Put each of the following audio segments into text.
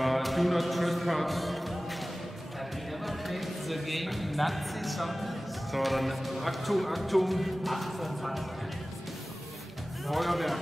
var Do Not Trespass. Have you never played the game Nazi something? Så var der Akto, Aktum, Feuerwerk.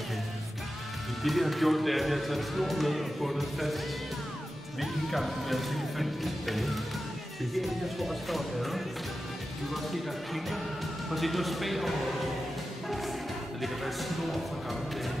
Okay. Det vi har gjort, det er, at vi har taget en snor med og bundet fast ved indgangen af Silkefanten dage. Det er her, jeg tror, der står bade. Du kan også se, der er klinker. Prøv at se, det er spagområdet. Der ligger bare snor fra gamle dage.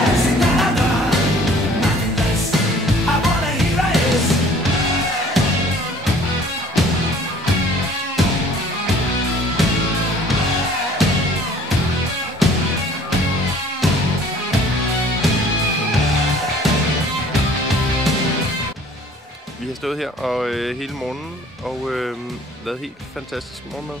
Stået her og øh, hele morgenen og øh, lavet helt fantastisk morgenmad.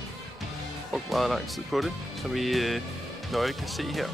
Brugt meget lang tid på det, som I øh, nøje kan se her.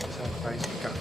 Så er vi faktisk i gang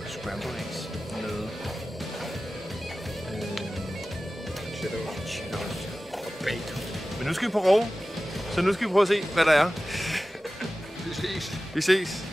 med scrambled eggs med øh, cheddarost, cheddarost og bacon. Men nu skal vi på rov, så nu skal vi prøve at se, hvad der er. Vi ses. Vi ses.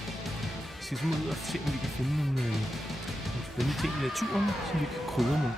Vi skal simpelthen ud og se, om vi kan finde nogle, øh, spændende ting i naturen, som vi kan krydre med.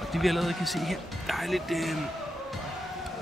Og det vi allerede kan se her, der er lidt øh,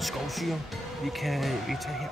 skovsyre, vi kan, vi tage her.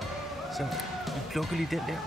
Så vi plukker lige den der,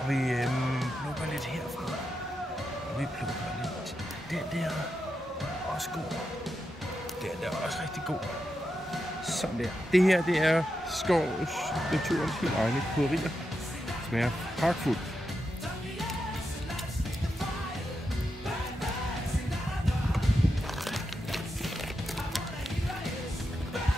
og vi øh, plukker lidt herfra. Og vi plukker lidt den der, også god. Den der er også rigtig god. Sådan der. Det her, det er skovs naturens helt egne krydderier. Smager pragtfuldt.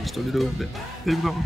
Den står lidt åben. Velkommen.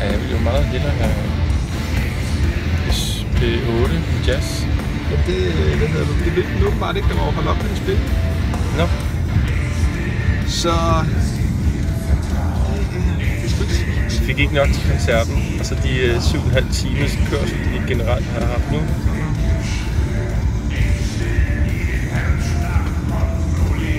Ja, jeg ville jo meget hellere have P8 jazz. Ja, det, hvad hedder det, det ville den åbenbart ikke, der var holdt op med at spille. Nå, Så... fik ikke nok til koncerten, og så de øh, 7,5 timers kørsel, vi generelt har haft nu.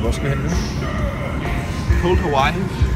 Hvor skal vi hen nu? Cold Hawaii.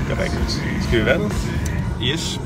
Det er rigtigt. Skal vi være der? Yes.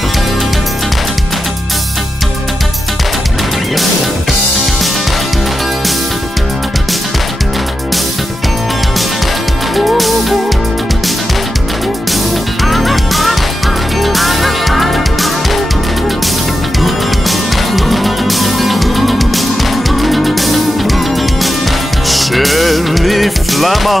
Flammer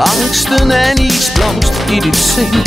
Angsten er en isblomst i dit sind.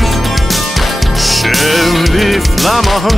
Søvnig flammer.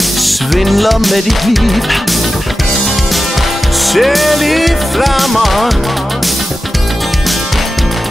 Svindler med dit liv. Selv i flammer.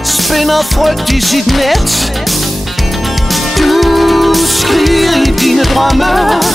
Spinder frygt i sit net. Du skriger i dine drømme.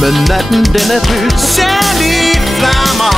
Men natten den er dyb Særlige flammer.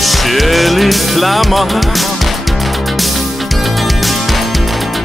Særlige flammer.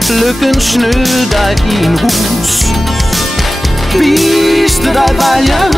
Lykken snød dig i en hus. Viste dig vejen.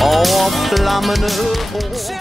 Over flammende ro.